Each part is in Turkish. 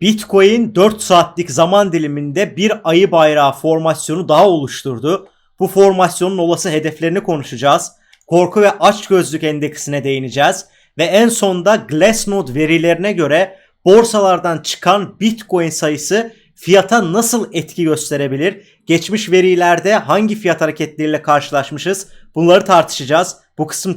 Bitcoin 4 saatlik zaman diliminde bir ayı bayrağı formasyonu daha oluşturdu. Bu formasyonun olası hedeflerini konuşacağız. Korku ve açgözlük endeksine değineceğiz. Ve en sonda Glassnode verilerine göre borsalardan çıkan Bitcoin sayısı fiyata nasıl etki gösterebilir? Geçmiş verilerde hangi fiyat hareketleriyle karşılaşmışız? Bunları tartışacağız. Bu kısım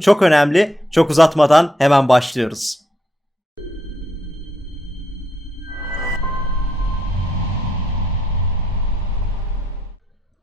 çok önemli. Çok uzatmadan hemen başlıyoruz.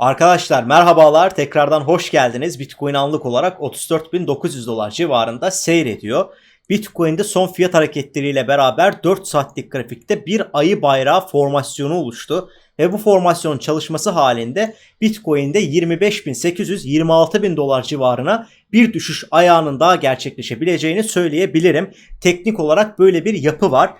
Arkadaşlar merhabalar tekrardan hoş geldiniz. Bitcoin anlık olarak 34.900 dolar civarında seyrediyor. Bitcoin'de son fiyat hareketleriyle beraber 4 saatlik grafikte bir ayı bayrağı formasyonu oluştu. Ve bu formasyon çalışması halinde Bitcoin'de 25.800-26.000 dolar civarına bir düşüş ayağının daha gerçekleşebileceğini söyleyebilirim. Teknik olarak böyle bir yapı var.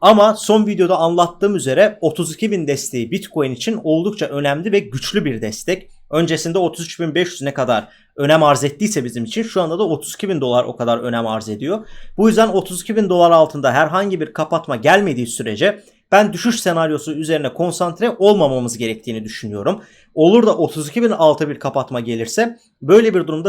Ama son videoda anlattığım üzere 32.000 desteği Bitcoin için oldukça önemli ve güçlü bir destek. Öncesinde 33.500 ne kadar önem arz ettiyse bizim için şu anda da 32.000 dolar o kadar önem arz ediyor. Bu yüzden 32.000 dolar altında herhangi bir kapatma gelmediği sürece ben düşüş senaryosu üzerine konsantre olmamamız gerektiğini düşünüyorum. Olur da 32 bin altı bir kapatma gelirse böyle bir durumda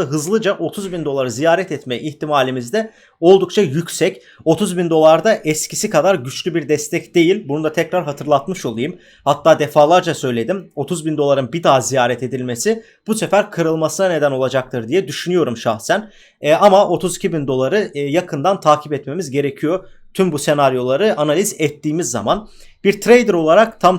hızlıca 30 bin doları ziyaret etme ihtimalimiz de oldukça yüksek. 30 bin dolarda eskisi kadar güçlü bir destek değil. Bunu da tekrar hatırlatmış olayım. Hatta defalarca söyledim. 30 bin doların bir daha ziyaret edilmesi bu sefer kırılmasına neden olacaktır diye düşünüyorum şahsen. E, ama 32 bin doları e, yakından takip etmemiz gerekiyor tüm bu senaryoları analiz ettiğimiz zaman bir trader olarak tam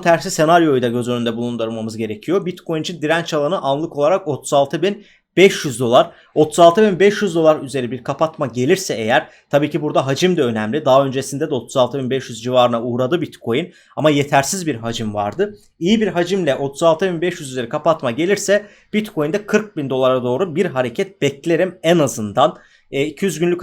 tersi senaryoyu da göz önünde bulundurmamız gerekiyor. Bitcoin için direnç alanı anlık olarak 36.500 dolar. 36.500 dolar üzeri bir kapatma gelirse eğer tabii ki burada hacim de önemli. Daha öncesinde de 36.500 civarına uğradı Bitcoin ama yetersiz bir hacim vardı. İyi bir hacimle 36.500 üzeri kapatma gelirse Bitcoin'de 40.000 dolara doğru bir hareket beklerim en azından. 200 e, günlük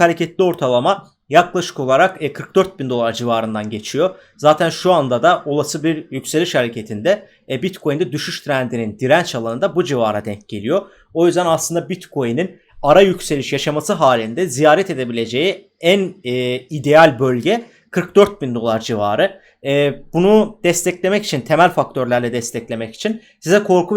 hareketli ortalama yaklaşık olarak 44 e, bin dolar civarından geçiyor. Zaten şu anda da olası bir yükseliş hareketinde e, Bitcoin'de düşüş trendinin direnç alanında bu civara denk geliyor. O yüzden aslında Bitcoin'in ara yükseliş yaşaması halinde ziyaret edebileceği en e, ideal bölge 44 bin dolar civarı. E, bunu desteklemek için, temel faktörlerle desteklemek için size korku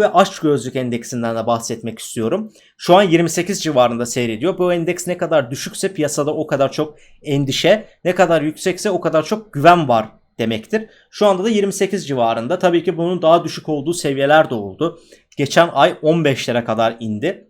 ve aşk gözlük endeksinden de bahsetmek istiyorum. Şu an 28 civarında seyrediyor. Bu endeks ne kadar düşükse piyasada o kadar çok endişe, ne kadar yüksekse o kadar çok güven var demektir. Şu anda da 28 civarında. Tabii ki bunun daha düşük olduğu seviyeler de oldu. Geçen ay 15'lere kadar indi.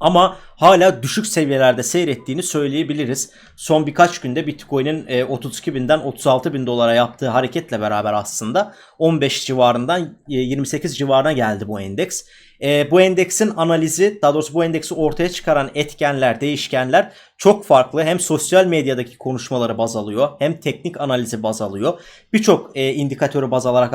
Ama hala düşük seviyelerde seyrettiğini söyleyebiliriz. Son birkaç günde Bitcoin'in 32 e, binden 36 bin dolara yaptığı hareketle beraber aslında 15 civarından 28 e, civarına geldi bu endeks. E, bu endeksin analizi daha doğrusu bu endeksi ortaya çıkaran etkenler, değişkenler çok farklı. Hem sosyal medyadaki konuşmaları baz alıyor hem teknik analizi baz alıyor. Birçok e, indikatörü baz alarak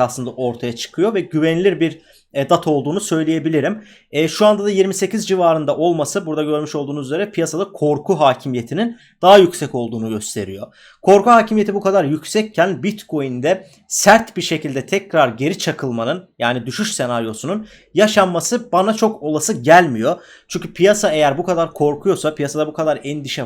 aslında ortaya çıkıyor ve güvenilir bir data olduğunu söyleyebilirim. E, şu anda da 28 civarında olması burada görmüş olduğunuz üzere piyasada korku hakimiyetinin daha yüksek olduğunu gösteriyor. Korku hakimiyeti bu kadar yüksekken Bitcoin'de sert bir şekilde tekrar geri çakılmanın yani düşüş senaryosunun yaşanması bana çok olası gelmiyor. Çünkü piyasa eğer bu kadar korkuyorsa, piyasada bu kadar endişe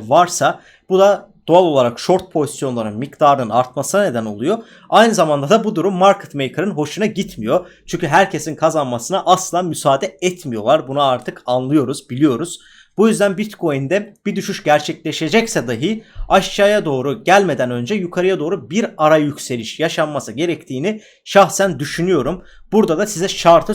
varsa bu da doğal olarak short pozisyonların miktarının artmasına neden oluyor. Aynı zamanda da bu durum market maker'ın hoşuna gitmiyor. Çünkü herkesin kazanmasına asla müsaade etmiyorlar. Bunu artık anlıyoruz, biliyoruz. Bu yüzden Bitcoin'de bir düşüş gerçekleşecekse dahi aşağıya doğru gelmeden önce yukarıya doğru bir ara yükseliş yaşanması gerektiğini şahsen düşünüyorum. Burada da size şartı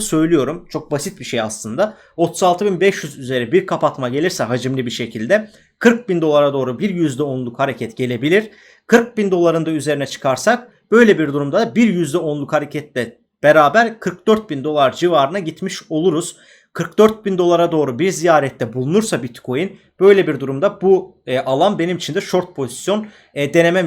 söylüyorum. Çok basit bir şey aslında. 36.500 üzeri bir kapatma gelirse hacimli bir şekilde 40 bin dolara doğru bir %10'luk hareket gelebilir. 40 bin doların da üzerine çıkarsak böyle bir durumda bir %10'luk hareketle beraber 44 bin dolar civarına gitmiş oluruz. 44 bin dolara doğru bir ziyarette bulunursa Bitcoin böyle bir durumda bu e, alan benim için de short pozisyon e, denemem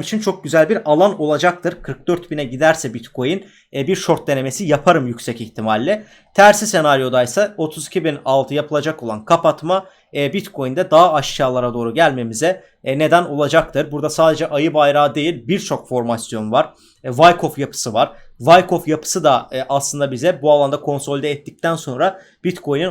için çok güzel bir alan olacaktır. 44 bine giderse Bitcoin e, bir short denemesi yaparım yüksek ihtimalle. Tersi senaryodaysa 32 bin altı yapılacak olan kapatma e, Bitcoin'de daha aşağılara doğru gelmemize e, neden olacaktır. Burada sadece ayı bayrağı değil birçok formasyon var. E, Wyckoff yapısı var. Wyckoff yapısı da aslında bize bu alanda konsolide ettikten sonra Bitcoin'in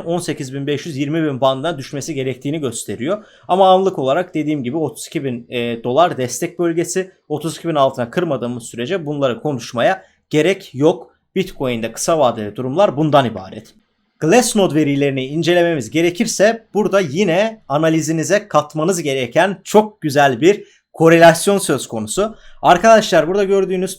18.500-20.000 bandına düşmesi gerektiğini gösteriyor. Ama anlık olarak dediğim gibi 32.000 e, dolar destek bölgesi 32.000 altına kırmadığımız sürece bunları konuşmaya gerek yok. Bitcoin'de kısa vadeli durumlar bundan ibaret. Glassnode verilerini incelememiz gerekirse burada yine analizinize katmanız gereken çok güzel bir korelasyon söz konusu. Arkadaşlar burada gördüğünüz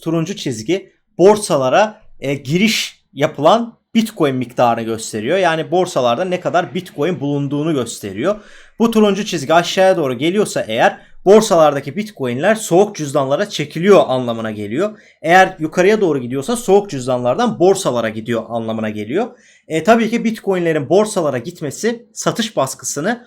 turuncu çizgi borsalara e, giriş yapılan Bitcoin miktarını gösteriyor. Yani borsalarda ne kadar Bitcoin bulunduğunu gösteriyor. Bu turuncu çizgi aşağıya doğru geliyorsa eğer borsalardaki Bitcoin'ler soğuk cüzdanlara çekiliyor anlamına geliyor. Eğer yukarıya doğru gidiyorsa soğuk cüzdanlardan borsalara gidiyor anlamına geliyor. E, tabii ki Bitcoin'lerin borsalara gitmesi satış baskısını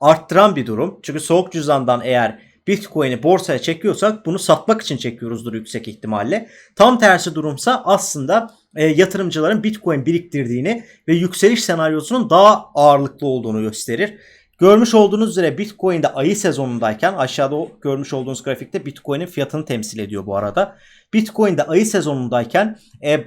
arttıran bir durum. Çünkü soğuk cüzdandan eğer Bitcoin'i borsaya çekiyorsak bunu satmak için çekiyoruzdur yüksek ihtimalle. Tam tersi durumsa aslında e, yatırımcıların Bitcoin biriktirdiğini ve yükseliş senaryosunun daha ağırlıklı olduğunu gösterir. Görmüş olduğunuz üzere Bitcoin'de ayı sezonundayken aşağıda o görmüş olduğunuz grafikte Bitcoin'in fiyatını temsil ediyor bu arada. Bitcoin'de ayı sezonundayken e,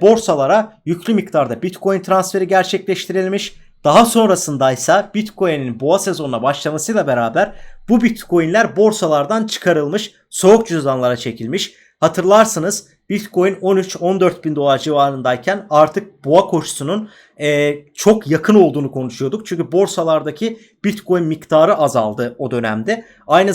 borsalara yüklü miktarda Bitcoin transferi gerçekleştirilmiş. Daha sonrasındaysa Bitcoin'in boğa sezonuna başlamasıyla beraber bu Bitcoin'ler borsalardan çıkarılmış, soğuk cüzdanlara çekilmiş. Hatırlarsınız Bitcoin 13-14 bin dolar civarındayken artık boğa koşusunun e, çok yakın olduğunu konuşuyorduk. Çünkü borsalardaki Bitcoin miktarı azaldı o dönemde. Aynı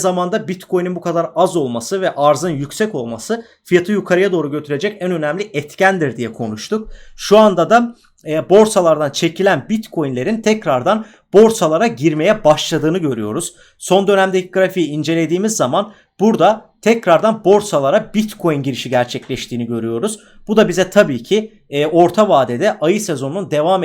zamanda Bitcoin'in bu kadar az olması ve arzın yüksek olması fiyatı yukarıya doğru götürecek en önemli etkendir diye konuştuk. Şu anda da e, borsalardan çekilen Bitcoin'lerin tekrardan borsalara girmeye başladığını görüyoruz. Son dönemdeki grafiği incelediğimiz zaman burada tekrardan borsalara Bitcoin girişi gerçekleştiğini görüyoruz. Bu da bize tabii ki e, orta vadede ayı sezonunun devam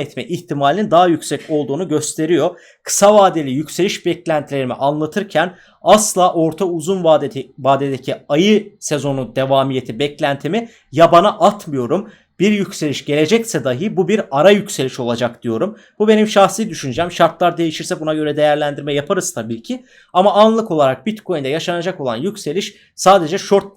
etme ihtimalinin daha yüksek olduğunu gösteriyor. Kısa vadeli yükseliş beklentilerimi anlatırken asla orta uzun vadeti, vadedeki ayı sezonu devamiyeti beklentimi yabana atmıyorum bir yükseliş gelecekse dahi bu bir ara yükseliş olacak diyorum. Bu benim şahsi düşüncem. Şartlar değişirse buna göre değerlendirme yaparız tabii ki. Ama anlık olarak Bitcoin'de yaşanacak olan yükseliş sadece short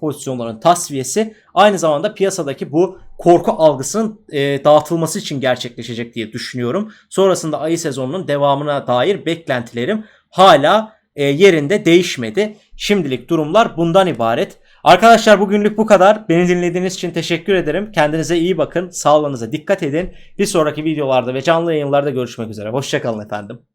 pozisyonların tasfiyesi aynı zamanda piyasadaki bu korku algısının e, dağıtılması için gerçekleşecek diye düşünüyorum. Sonrasında ayı sezonunun devamına dair beklentilerim hala e, yerinde değişmedi. Şimdilik durumlar bundan ibaret. Arkadaşlar bugünlük bu kadar. Beni dinlediğiniz için teşekkür ederim. Kendinize iyi bakın. Sağlığınıza dikkat edin. Bir sonraki videolarda ve canlı yayınlarda görüşmek üzere. Hoşçakalın efendim.